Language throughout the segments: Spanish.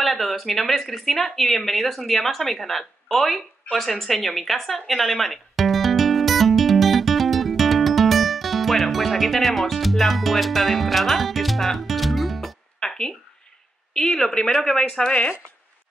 Hola a todos, mi nombre es Cristina y bienvenidos un día más a mi canal. Hoy os enseño mi casa en Alemania. Bueno, pues aquí tenemos la puerta de entrada, que está aquí. Y lo primero que vais a ver,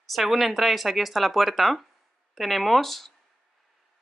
según entráis, aquí está la puerta, tenemos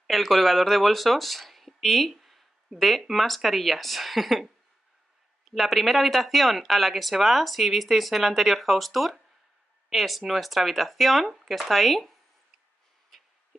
el colgador de bolsos y de mascarillas. la primera habitación a la que se va, si visteis el anterior house tour, es nuestra habitación, que está ahí,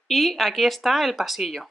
y aquí está el pasillo.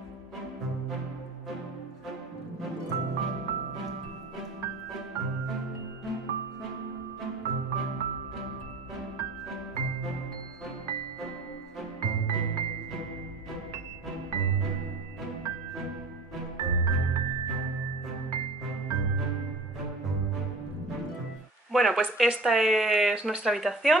Bueno, pues esta es nuestra habitación,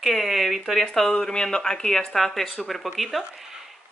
que Victoria ha estado durmiendo aquí hasta hace súper poquito.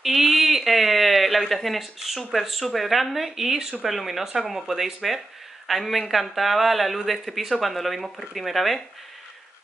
Y eh, la habitación es súper, súper grande y súper luminosa, como podéis ver. A mí me encantaba la luz de este piso cuando lo vimos por primera vez.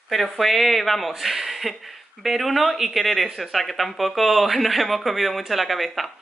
Pero fue, vamos, ver uno y querer eso, o sea que tampoco nos hemos comido mucho la cabeza.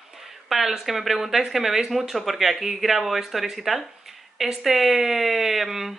Para los que me preguntáis, que me veis mucho porque aquí grabo stories y tal, este mm,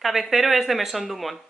Cabecero es de Maison Dumont,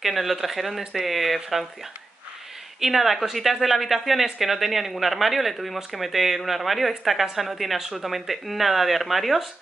que nos lo trajeron desde Francia. Y nada, cositas de la habitación es que no tenía ningún armario, le tuvimos que meter un armario. Esta casa no tiene absolutamente nada de armarios.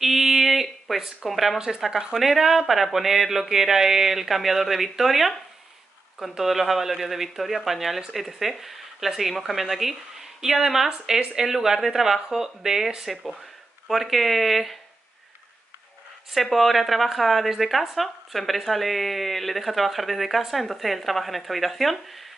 Y pues compramos esta cajonera para poner lo que era el cambiador de Victoria, con todos los avalorios de Victoria, pañales, etc. La seguimos cambiando aquí. Y además es el lugar de trabajo de Sepo, porque Sepo ahora trabaja desde casa, su empresa le, deja trabajar desde casa, entonces él trabaja en esta habitación,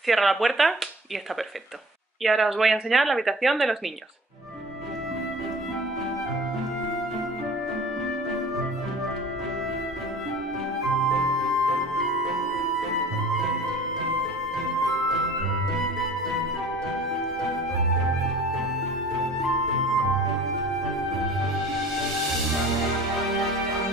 cierra la puerta y está perfecto. Y ahora os voy a enseñar la habitación de los niños.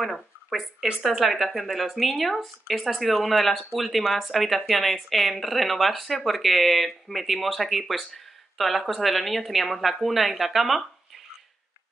Bueno, pues esta es la habitación de los niños. Esta ha sido una de las últimas habitaciones en renovarse porque metimos aquí pues todas las cosas de los niños. Teníamos la cuna y la cama.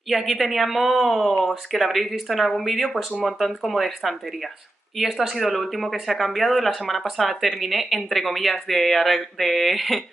Y aquí teníamos, que lo habréis visto en algún vídeo, pues un montón como de estanterías. Y esto ha sido lo último que se ha cambiado. La semana pasada terminé, entre comillas, de,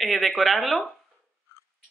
eh, decorarlo.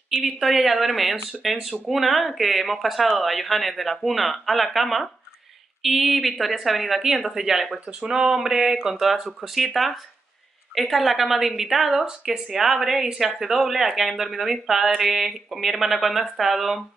Y Victoria ya duerme en su, en su cuna, que hemos pasado a Johannes de la cuna a la cama y Victoria se ha venido aquí, entonces ya le he puesto su nombre, con todas sus cositas. Esta es la cama de invitados, que se abre y se hace doble. Aquí han dormido mis padres, con mi hermana cuando ha estado.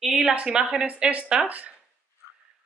Y las imágenes estas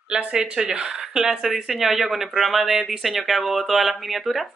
las he hecho yo, las he diseñado yo con el programa de diseño que hago todas las miniaturas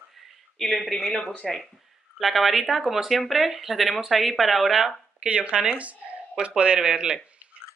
y lo imprimí y lo puse ahí. La camarita, como siempre, la tenemos ahí para ahora que Johannes pues poder verle.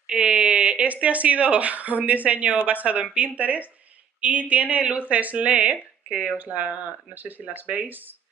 Eh, este ha sido un diseño basado en Pinterest y tiene luces LED, que os la... no sé si las veis,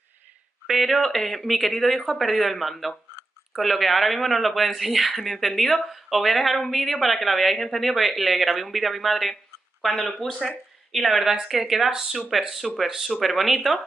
pero eh, mi querido hijo ha perdido el mando, con lo que ahora mismo no os lo puedo enseñar encendido. Os voy a dejar un vídeo para que la veáis encendido, porque le grabé un vídeo a mi madre cuando lo puse y la verdad es que queda súper, súper, súper bonito,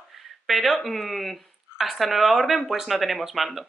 pero mmm, hasta nueva orden pues no tenemos mando.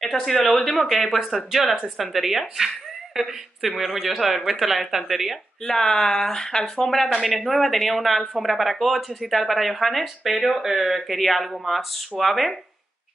Esto ha sido lo último que he puesto yo las estanterías. Estoy muy orgullosa de haber puesto las estanterías. La alfombra también es nueva, tenía una alfombra para coches y tal para Johannes, pero eh, quería algo más suave.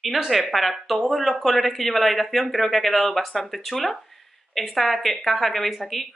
Y no sé, para todos los colores que lleva la habitación creo que ha quedado bastante chula. Esta caja que veis aquí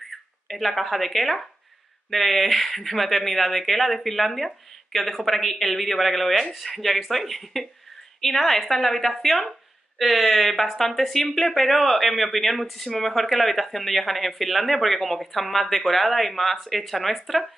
es la caja de Kela, de maternidad de Kela, de Finlandia, que os dejo por aquí el vídeo para que lo veáis, ya que estoy. y nada, esta es la habitación. Eh, bastante simple, pero en mi opinión muchísimo mejor que la habitación de Johannes en Finlandia, porque como que está más decorada y más hecha nuestra,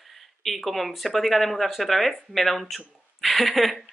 y como se puede de mudarse otra vez, me da un chungo.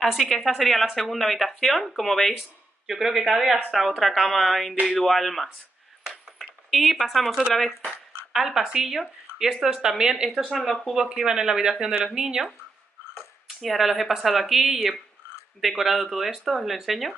Así que esta sería la segunda habitación, como veis, yo creo que cabe hasta otra cama individual más. Y pasamos otra vez al pasillo, y estos también, estos son los cubos que iban en la habitación de los niños, y ahora los he pasado aquí y he decorado todo esto, os lo enseño.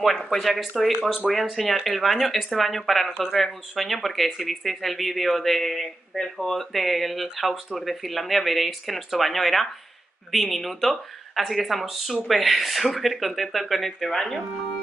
Bueno, pues ya que estoy os voy a enseñar el baño. Este baño para nosotros es un sueño porque si visteis el vídeo del, del house tour de Finlandia veréis que nuestro baño era diminuto. Así que estamos súper, súper contentos con este baño.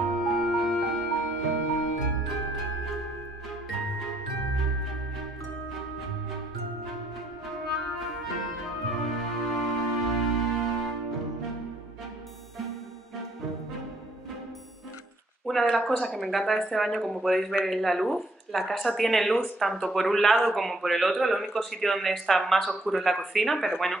Una de las cosas que me encanta de este baño, como podéis ver, es la luz. La casa tiene luz tanto por un lado como por el otro. El único sitio donde está más oscuro es la cocina, pero bueno,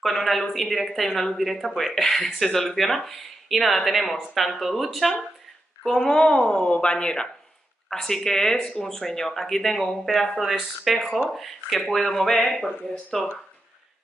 con una luz indirecta y una luz directa pues se soluciona. Y nada, tenemos tanto ducha como bañera. Así que es un sueño. Aquí tengo un pedazo de espejo que puedo mover porque esto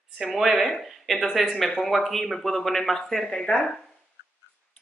se mueve. Entonces me pongo aquí y me puedo poner más cerca y tal.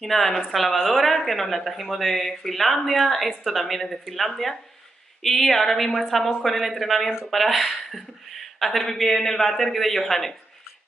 Y nada, nuestra lavadora, que nos la trajimos de Finlandia, esto también es de Finlandia. Y ahora mismo estamos con el entrenamiento para hacer pie en el váter que de Johannes.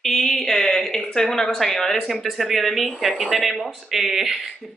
Y eh, esto es una cosa que mi madre siempre se ríe de mí, que aquí tenemos eh,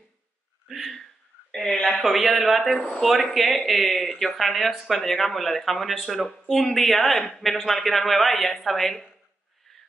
eh, la escobilla del váter porque Johannes cuando llegamos la dejamos en el suelo un día, menos mal que era nueva y ya estaba él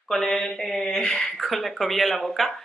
con, el, con la escobilla en la boca.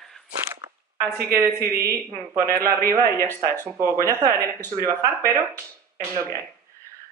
Así que decidí mm, ponerla arriba y ya está. Es un poco coñazo, la tienes que subir y bajar, pero es lo que hay.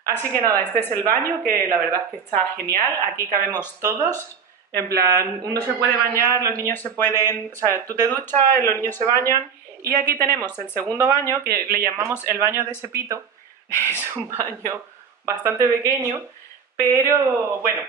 Así que nada, este es el baño, que la verdad es que está genial. Aquí cabemos todos. En plan, uno se puede bañar, los niños se pueden... O sea, tú te duchas, los niños se bañan. Y aquí tenemos el segundo baño, que le llamamos el baño de Sepito. Es un baño bastante pequeño, pero bueno,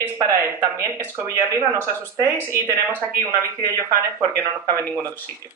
es para él. También escobilla arriba, no os asustéis. Y tenemos aquí una bici de Johannes porque no nos cabe en ningún otro sitio.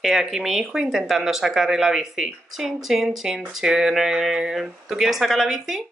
He aquí mi hijo intentando sacar la bici. Chin, chin. ¿Tú quieres sacar la bici?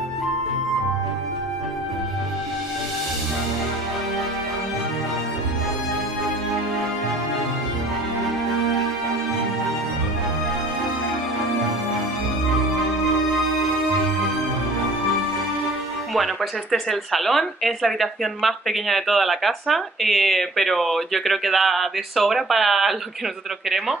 Bueno, pues este es el salón, es la habitación más pequeña de toda la casa, eh, pero yo creo que da de sobra para lo que nosotros queremos.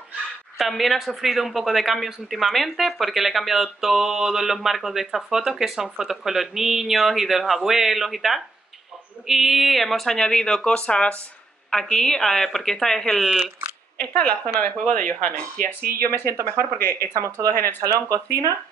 También ha sufrido un poco de cambios últimamente porque le he cambiado todos los marcos de estas fotos, que son fotos con los niños y de los abuelos y tal. Y hemos añadido cosas aquí, eh, porque esta es, el, esta es la zona de juego de Johannes. Y así yo me siento mejor porque estamos todos en el salón, cocina,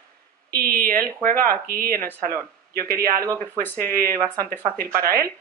y él juega aquí en el salón. Yo quería algo que fuese bastante fácil para él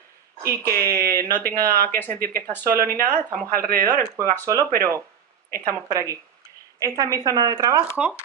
y que no tenga que sentir que está solo ni nada, estamos alrededor, él juega solo, pero estamos por aquí. Esta es mi zona de trabajo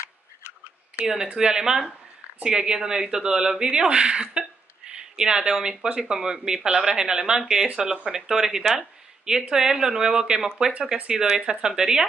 y donde estudio alemán, así que aquí es donde edito todos los vídeos. y nada, tengo mis posis con mis palabras en alemán, que son los conectores y tal. Y esto es lo nuevo que hemos puesto, que ha sido esta estantería,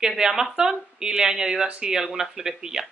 que es de Amazon, y le he añadido así algunas florecillas.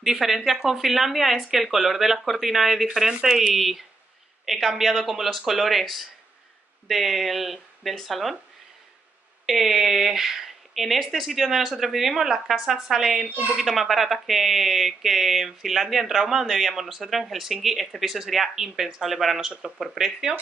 Diferencias con Finlandia es que el color de las cortinas es diferente y he cambiado como los colores del, salón. Eh, en este sitio donde nosotros vivimos las casas salen un poquito más baratas que, que, en Finlandia, en Rauma, donde vivíamos nosotros, en Helsinki. Este piso sería impensable para nosotros por precio.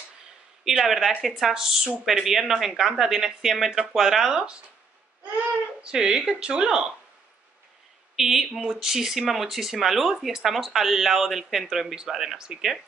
Y la verdad es que está súper bien, nos encanta, tiene 100 metros cuadrados Sí, qué chulo. Y muchísima, muchísima luz y estamos al lado del centro en Bisbaden, así que...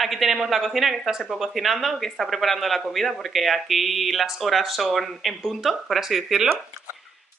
Aquí tenemos la cocina que está sepo cocinando, que está preparando la comida porque aquí las horas son en punto, por así decirlo.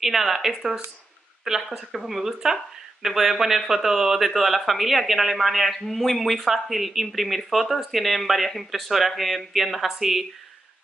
Y nada, esto es de las cosas que más me gusta, de poder poner fotos de toda la familia. Aquí en Alemania es muy muy fácil imprimir fotos, tienen varias impresoras en tiendas así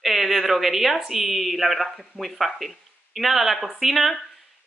eh, de droguerías y la verdad es que es muy fácil. Y nada, la cocina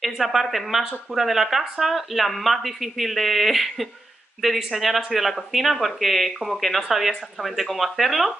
es la parte más oscura de la casa, la más difícil de, de diseñar ha sido la cocina porque es como que no sabía exactamente cómo hacerlo.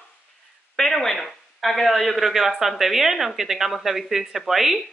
Pero bueno, ha quedado yo creo que bastante bien, aunque tengamos la bici de cepo ahí.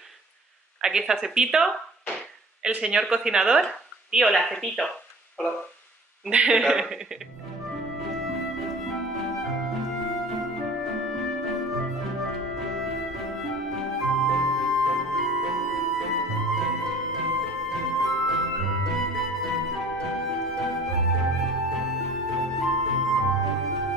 Aquí está Cepito, el señor cocinador. Y hola, Cepito. Hola.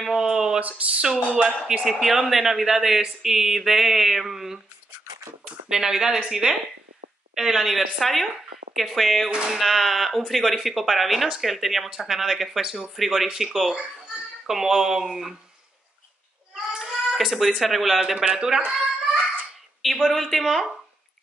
tenemos su adquisición de navidades y de... Mm, de navidades y de... el aniversario, que fue un frigorífico para vinos, que él tenía muchas ganas de que fuese un frigorífico como... Mm, que se pudiese regular la temperatura. Y por último,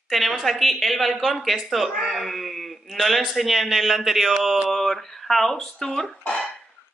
tenemos aquí el balcón, que esto mm, no lo enseñé en el anterior house tour.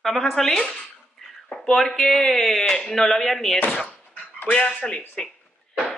¿Vamos a salir? Porque no lo habían ni hecho. Voy a salir, sí.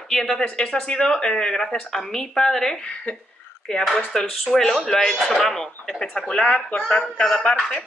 Y entonces esto ha sido eh, gracias a mi padre que ha puesto el suelo, lo ha hecho, vamos, espectacular, cortar cada parte.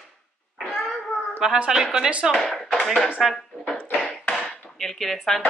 ¿Vas a salir con eso? Venga, sal. Y él quiere estar en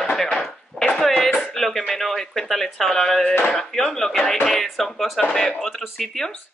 Esto es lo que menos cuenta le he echado a la hora de decoración, lo que hay eh, son cosas de otros sitios.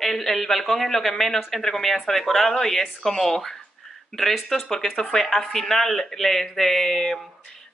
El, el balcón es lo que menos, entre comillas, está decorado y es como restos porque esto fue a finales de,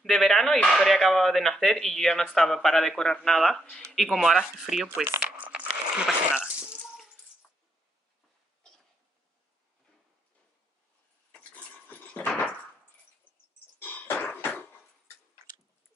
de verano y Victoria acababa de nacer y yo ya no estaba para decorar nada y como ahora hace frío pues no pasa nada.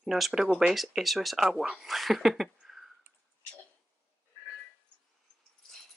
No os preocupéis, eso es agua.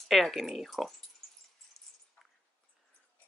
He aquí mi hijo.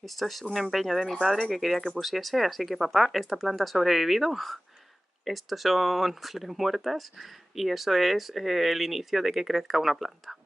Esto es un empeño de mi padre que quería que pusiese, así que papá, esta planta ha sobrevivido. Estos son flores muertas y eso es eh, el inicio de que crezca una planta.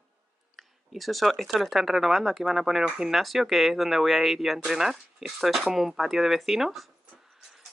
Y eso, esto lo están renovando, aquí van a poner un gimnasio que es donde voy a ir yo a entrenar. Esto es como un patio de vecinos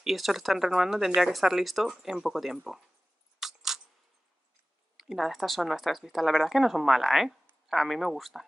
y esto lo están renovando, tendría que estar listo en poco tiempo. Y nada, estas son nuestras vistas. La verdad es que no son malas, ¿eh? A mí me gustan.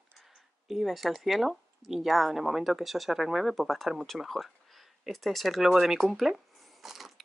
Y ves el cielo, y ya en el momento que eso se renueve pues va a estar mucho mejor. Este es el globo de mi cumple,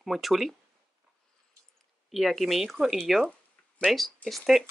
muy chuli. Y aquí mi hijo y yo, ¿veis? Este,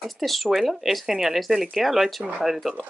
este suelo es genial, es del Ikea, lo ha hecho mi padre todo.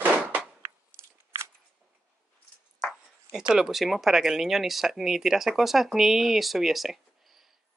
Esto lo pusimos para que el niño ni, ni tirase cosas ni subiese.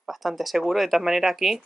Bastante seguro, de tal manera aquí,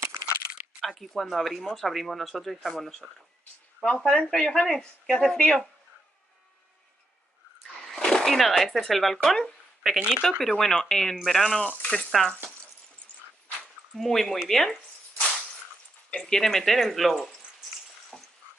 aquí cuando abrimos, abrimos nosotros y estamos nosotros. ¿Vamos para adentro, Johannes? ¿Que hace frío? Y nada, este es el balcón, pequeñito, pero bueno, en verano se está muy muy bien. Él quiere meter el globo.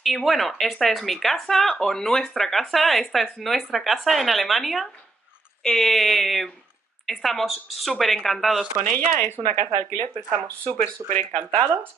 Y bueno, esta es mi casa, o nuestra casa, esta es nuestra casa en Alemania. Eh, estamos súper encantados con ella, es una casa de alquiler, pero estamos súper súper encantados.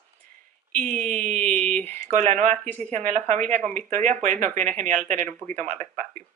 Y con la nueva adquisición en la familia, con Victoria, pues nos viene genial tener un poquito más de espacio.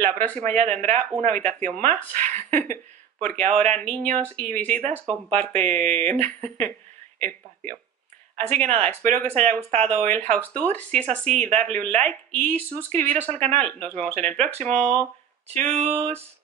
La próxima ya tendrá una habitación más, porque ahora niños y visitas comparten espacio. Así que nada, espero que os haya gustado el house tour. Si es así, darle un like y suscribiros al canal. Nos vemos en el próximo. ¡Chus!